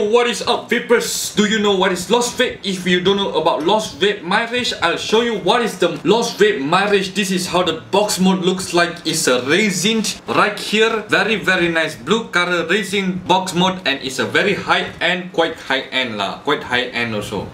What is up vapors? Do you know what is lost vape? If you don't know about lost vape Mirage, I'll show you what is the lost vape Mirage. This is how the box mode looks like. It's a resin right here. Very very nice blue color resin box mode and it's a very high end, quite high end lah. Quite high end also.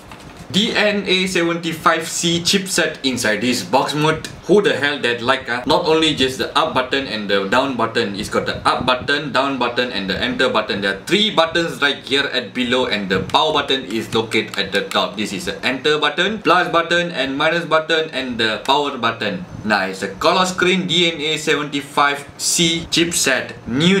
DNA75C chipset inside this box mode. Who the hell that like uh? Not only just the up button and the down button. It's got the up button, down button and the enter button. There are three buttons right here at below and the power button is located at the top. This is the enter button, plus button and minus button and the power button. Nice. A color screen DNA75C chipset. New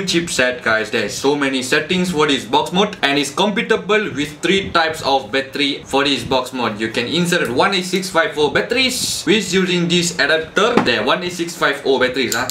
chipset guys. There's so many settings for this box mode and it's compatible with three types of battery for this box mode. You can insert 18650 batteries with using this adapter. There 18650 batteries huh?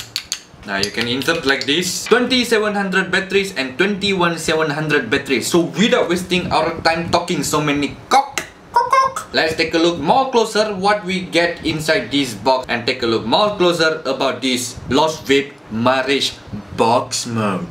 Now you can insert like this 2700 batteries and 21700 batteries. So without wasting our time talking so many cock Let's take a look more closer what we get inside this box and take a look more closer about this Lost Vape Mirage box mode.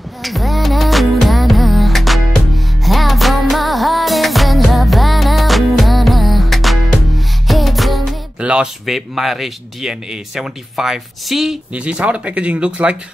Lost Vape Mirage DNA 75. See, this is how the packaging looks like.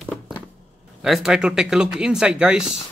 Let's try to take a look inside guys.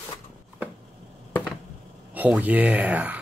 Oh yeah.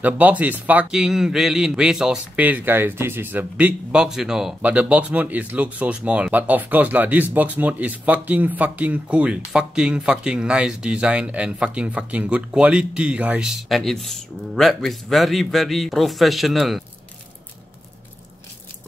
The box is fucking really waste of space guys. This is a big box you know. But the box mode is look so small. But of course lah, this box mode is fucking fucking cool. Fucking fucking nice design and fucking fucking good quality guys. And it's wrapped with very very professional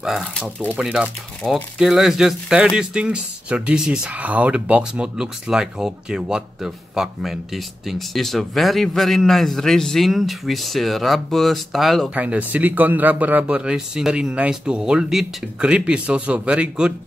ah, how to open it up. Okay let's just tear these things. So this is how the box mode looks like. Okay what the fuck man? These things. Is a very very nice resin with a rubber style kind of silicone rubber rubber resin. Very nice to hold it. The grip is also very good.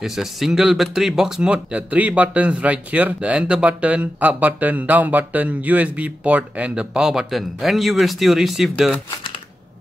It's a single battery box mode. There are three buttons right here. The enter button, up button, down button, USB port and the power button. And you will still receive the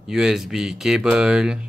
USB cable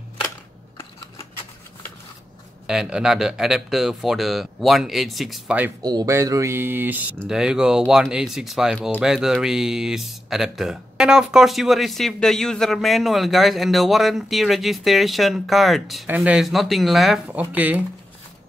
and another adapter for the 18650 batteries. There you go 18650 batteries adapter. And of course you will receive the user manual guys and the warranty registration card. And there is nothing left. Okay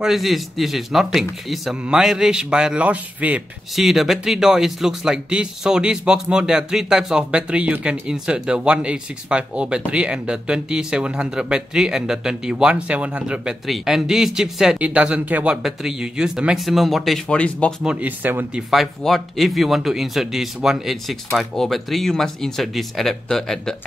what is this? This is nothing. It's a Mirage by Lost Vape. See, the battery door is looks like this. So this box mode, there are three types of battery. You can insert the 18650 battery and the 2700 battery and the 21700 battery. And this chipset, it doesn't care what battery you use. The maximum wattage for this box mode is 75 watt. If you want to insert this 18650 battery, you must insert this adapter at the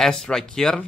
S right here.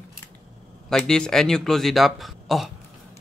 Like this and you close it up. Oh,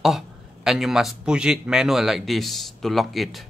oh and you must push it manual like this to lock it.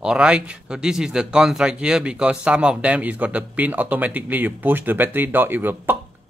Alright so this is the cons right here because some of them is got the pin automatically. You push the battery door it will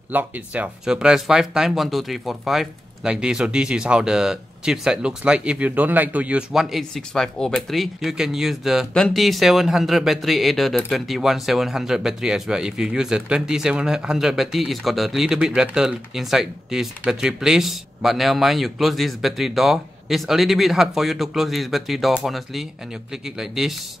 lock itself. So press 5 times 1 2 3 4 5 like this. So this is how the chipset looks like. If you don't like to use 18650 battery you can use the 2700 battery either the 21700 battery as well. If you use the 2700 battery it's got a little bit rattle inside this battery place. But never mind you close this battery door. It's a little bit hard for you to close this battery door honestly. And you click it like this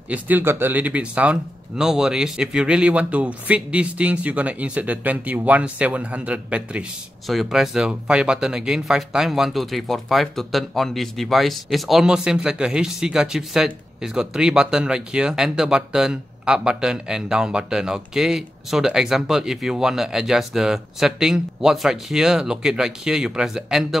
it still got a little bit sound. No worries. If you really want to fit these things you're gonna insert the 21700 batteries. So you press the fire button again five times. One two three four five to turn on this device. It almost seems like a HCGA chipset. It's got three button right here. Enter button up button and down button. Okay. So the example if you want to adjust the setting what's right here? Locate right here. You press the enter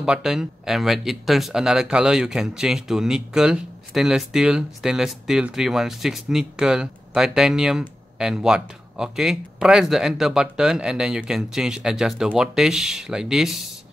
button. And when it turns another color you can change to nickel stainless steel stainless steel 316 nickel titanium and what okay? Press the enter button and then you can change adjust the voltage like this.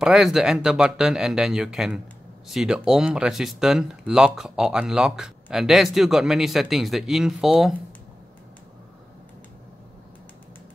Press the enter button and then you can see the ohm resistance lock or unlock. And there still got many settings. The info.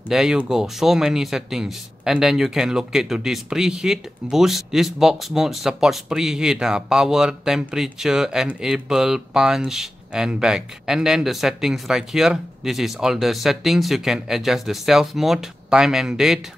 There you go. So many settings and then you can locate to this preheat boost. This box mode supports preheat uh, power temperature enable punch and back. And then the settings right here. This is all the settings. You can adjust the self mode time and date.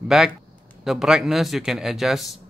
Back the brightness. You can adjust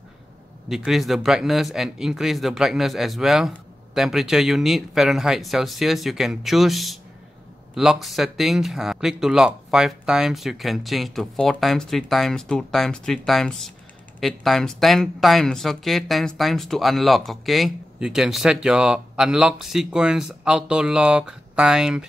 decrease the brightness and increase the brightness as well. Temperature you need Fahrenheit Celsius. You can choose lock setting uh, click to lock five times. You can change to four times three times two times three times eight times ten times okay? Ten times to unlock okay? You can set your unlock sequence auto lock time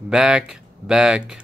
back back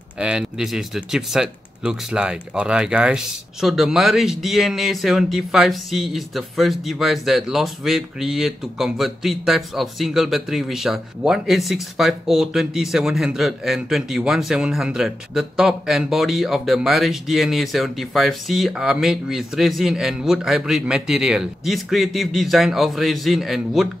and this is the chipset looks like. Alright guys. So the Mirage DNA 75C is the first device that Lost Vape created to convert three types of single battery which are 18650, 2700 and 21700. The top and body of the Mirage DNA 75C are made with resin and wood hybrid material. This creative design of resin and wood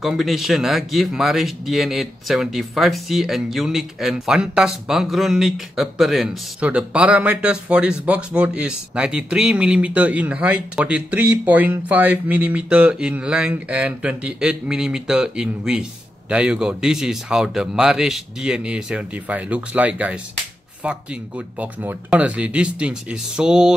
combination uh, give Mirage DNA 75C an unique and phantasmagoric appearance. So the parameters for this box mode is 93mm in height, 43.5mm in length and 28mm in width. There you go. This is how the Mirage DNA 75 looks like guys. Fucking good box mode honestly this thing is so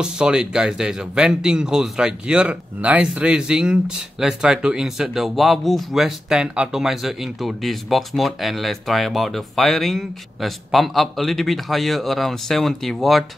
solid guys. There's a venting hose right here. Nice raising. Let's try to insert the Wahoo West 10 atomizer into this box mode and let's try about the firing. Let's pump up a little bit higher around 70 watt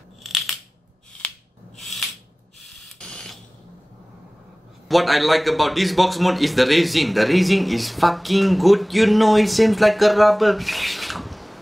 what I like about this box mode is the resin. The resin is fucking good. You know, it seems like a rubber.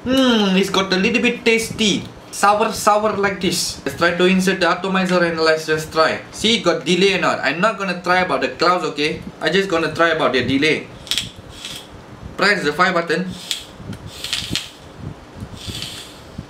Hmm, it's got a little bit tasty. Sour, sour like this. Let's try to insert the atomizer and let's just try. See, it got delay or not. I'm not gonna try about the clouds, okay? I just gonna try about the delay. Press the fire button.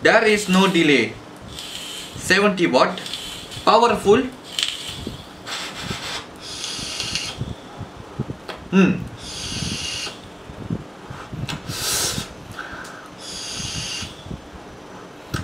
There is no delay. 70 watt. Powerful. Hmm.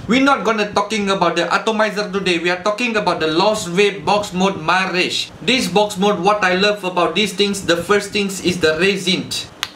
We're not gonna talking about the atomizer today. We are talking about the Lost Vape box mode Mirage. This box mode, what I love about these things, the first things is the resin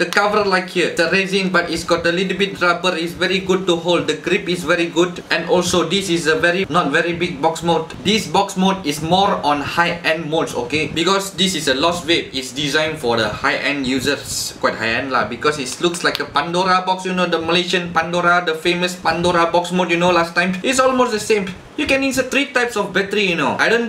the cover like here the resin but it's got a little bit rubber. Is very good to hold. The grip is very good. And also this is a very not very big box mode this box mode is more on high-end modes okay? Because this is a Lost Vape it's designed for the high-end users. Quite high-end lah because it looks like a Pandora box you know the Malaysian Pandora the famous Pandora box mode you know last time. It's almost the same. You can insert three types of battery you know. I don't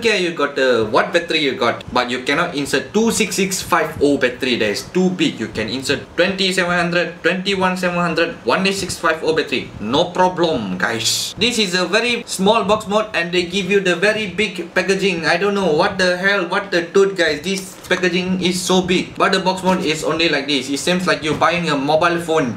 care you got uh, what battery you got but you cannot insert 26650 battery. That is too big. You can insert 2700, 21700, 18650 battery. No problem guys. This is a very small box mode and they give you the very big packaging. I don't know what the hell, what the dude guys. This packaging is so big. But the box mode is only like this. It seems like you're buying a mobile phone.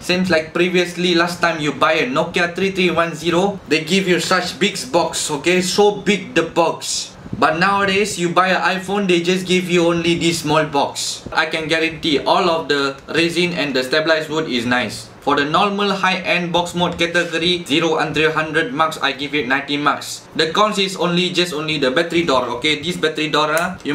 Seems like previously last time you buy a Nokia 3310 They give you such big box okay so big the box but nowadays, you buy an iPhone, they just give you only this small box. I can guarantee all of the resin and the stabilized wood is nice. For the normal high-end box mode category 0 under 100 marks, I give it 90 marks. The cons is only just only the battery door. Okay, this battery door, uh, you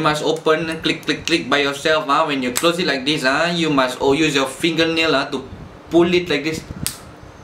must open, click, click, click by yourself. Uh, when you close it like this, uh, you must use your fingernail uh, to pull it like this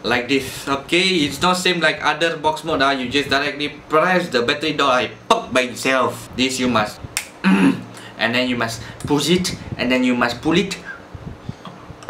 like this okay? It's not same like other box mode uh, you just directly press the battery door I pop by itself. This you must and then you must push it and then you must pull it.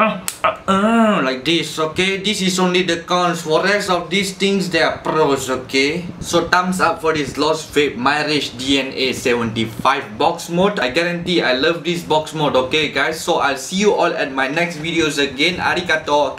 Uh, uh, uh, like this okay? This is only the cons. For rest of these things they are pros okay? So thumbs up for this Lostwave Mirage DNA 75 box mode. I guarantee I love this box mode okay guys? So I'll see you all at my next videos again. Arigato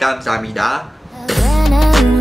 kamsahamnida